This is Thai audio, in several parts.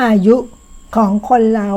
อายุของคนเรา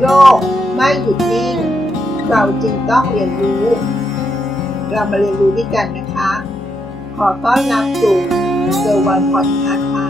โลกไม่หยุดนิ่ง เราจึงต้องเรียนรู้ เรามาเรียนรู้ด้วยกันนะคะ ขอต้อนรับสู่เซอร์วันพอดคาส์ค่ะ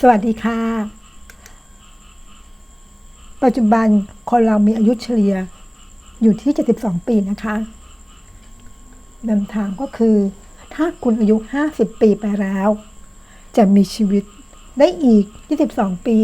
สวัสดีค่ะ ปัจจุบันคนเรามีอายุเฉลี่ยอยู่ที่ 72 ปีนะคะคำถามก็คือ ถ้าคุณอายุ 50 ปีไปแล้ว จะมีชีวิตได้อีก 22 ปี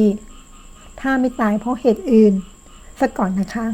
ถ้าไม่ตายเพราะเหตุอื่นซะก่อนนะคะ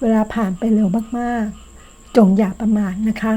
เวลาผ่านไปเร็วมาก ๆ จงอย่าประมาทนะคะ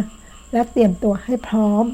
และเตรียมตัวให้พร้อม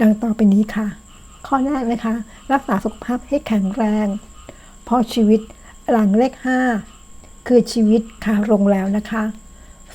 ดังต่อไปนี้ค่ะ ข้อแรกนะคะ รักษาสุขภาพให้แข็งแรง เพราะชีวิตหลังเลขห้าคือชีวิตขาลงแล้วนะคะ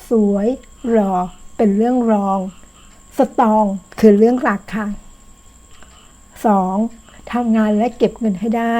สวยหล่อเป็นเรื่องรอง สตองคือเรื่องหลักค่ะ 2. ทำงานและเก็บเงินให้ได้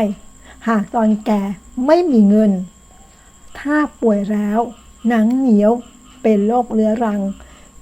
หากตอนแก่ไม่มีเงิน ถ้าป่วยแล้ว หนังเหนียวเป็นโรคเรื้อรัง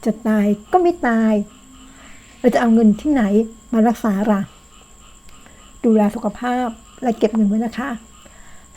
จะตายก็ไม่ตาย เราจะเอาเงินที่ไหนมารักษาล่ะ ดูแลสุขภาพ และเก็บเงินไว้นะคะ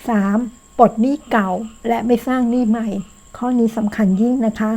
3. ปลดหนี้เก่าและไม่สร้างหนี้ใหม่ ข้อนี้สำคัญยิ่งนะคะ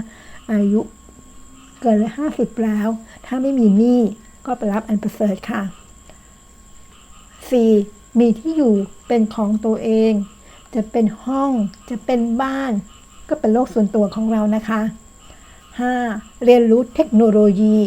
อายุเกินเลยห้าสิบแล้ว ถ้าไม่มีหนี้ก็ไปรับอันประเสริฐค่ะ 4. มีที่อยู่เป็นของตัวเอง จะเป็นห้องจะเป็นบ้าน ก็เป็นโลกส่วนตัวของเรานะคะ 5. เรียนรู้เทคโนโลยี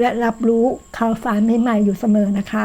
และรับรู้ข่าวสารใหม่ๆอยู่เสมอนะคะ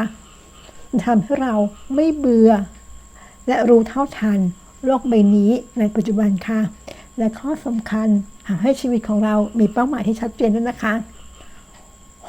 ทำให้เราไม่เบื่อ และรู้เท่าทันโลกใบนี้ในปัจจุบันค่ะ และข้อสำคัญหาให้ชีวิตของเรามีเป้าหมายที่ชัดเจนด้วยนะคะ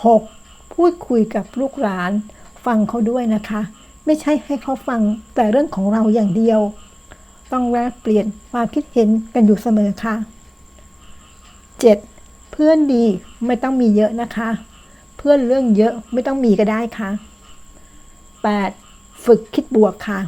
6. พูดคุยกับลูกหลาน ฟังเขาด้วยนะคะ ไม่ใช่ให้เขาฟังแต่เรื่องของเราอย่างเดียว ต้องแลกเปลี่ยนความคิดเห็นกันอยู่เสมอค่ะ 7. เพื่อนดีไม่ต้องมีเยอะนะคะ เพื่อนเรื่องเยอะไม่ต้องมีก็ได้ค่ะ 8. ฝึกคิดบวกค่ะ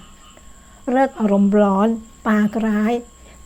เลิกอารมณ์ร้อน ปากร้าย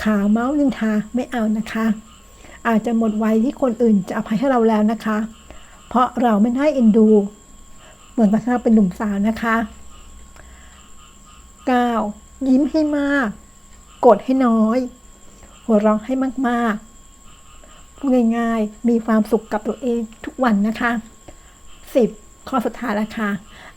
ข่าวเมาส์นินทาไม่เอานะคะ อาจจะหมดวัยที่คนอื่นจะอภัยให้เราแล้วนะคะ เพราะเราไม่น่าเอ็นดู เหมือนตอนที่เราเป็นหนุ่มสาวนะคะ 9. ยิ้มให้มากกดให้น้อย หัวเราะให้มากๆพูดง่ายๆ มีความสุขกับตัวเองทุกวันนะคะ 10. ข้อสุดท้ายแล้วค่ะ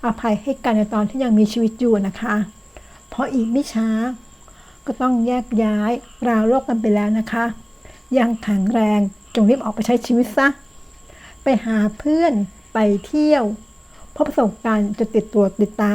อภัยให้กันในตอนที่ยังมีชีวิตอยู่นะคะ เพราะอีกไม่ช้า ก็ต้องแยกย้ายราวโลกกันไปแล้วนะคะ ยังแข็งแรงจงรีบออกไปใช้ชีวิตซะ ไปหาเพื่อนไปเที่ยว เพราะประสบการณ์จะติดตัวติดตา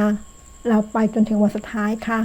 เราไปจนถึงวันสุดท้ายค่ะ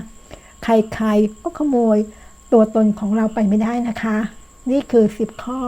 ใครๆก็ขโมยตัวตนของเราไปไม่ได้นะคะ นี่คือ 10 ข้อ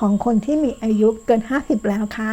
ของคนที่มีอายุเกิน 50 แล้วค่ะ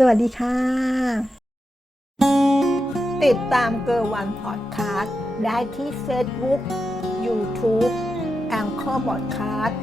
สวัสดีค่ะ ติดตามเกอร์วันพอดคาสต์ได้ที่เฟซบุ๊กยูทูบแองเกอร์บอดคาสต์